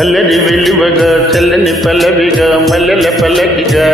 అల్లరి వెలువగా చల్లని పల్లవిగా మల్లెల పల్లకిగా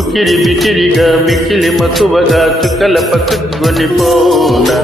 ఉకిరి బికిరిగా మిక్కిలి మక్కువగా చుక్కల పక్కకొని పోనా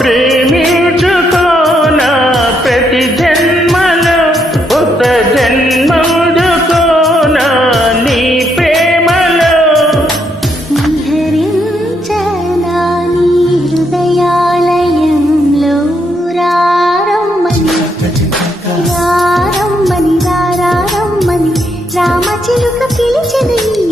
నెమ్మది రారమ్మని రారమ్మని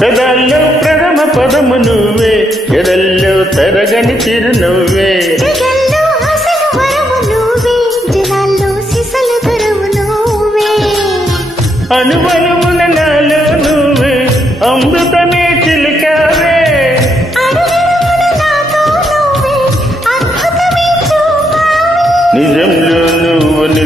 పెదాల్లో ప్రథమ పదము నువ్వే ఎదల్లో తరగని చిరునవ్వే. జగల్లో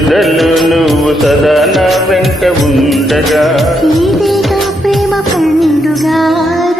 నువ్వు నువ్వు సదా నా వెంట ఉండగా. ఇదేగా ప్రేమ పండుగ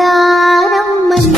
రారమ్మని.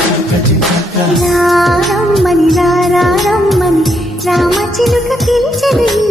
రారమ్మని రారమ్మని రామచిలుక పిలిచెను ఈ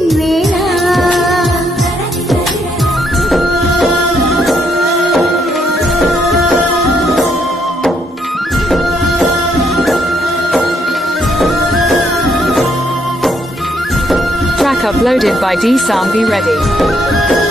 uploaded by Desambi ready.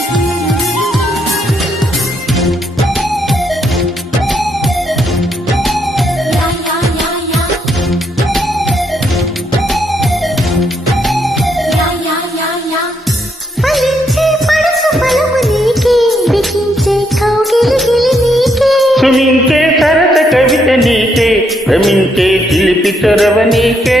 సుమించే సరస కవిత నీకే రమించే చిలిపి చొరవ నీకే.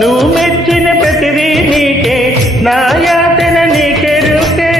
నువ్వు మెచ్చిన ప్రతిదీ నీకే నా యాతన నీకే రూపే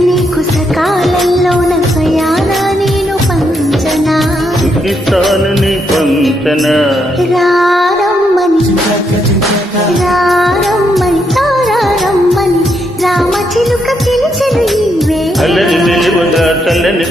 నీకు సకాలంలోన ప్రయాణ నేను పంచనా. సుఖిస్తాను నీ పంచన.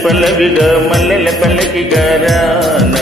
పల్లవిగా మల్లెల పల్లకిగా రాన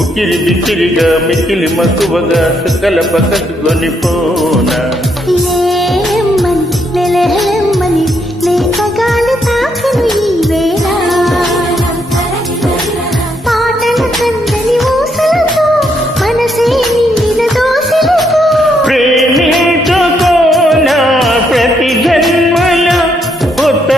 ఉక్కిరి బిక్కిరిగా మిక్కిలి మక్కువగా సుక్కల పక్కకు కొనిపోనా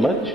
much.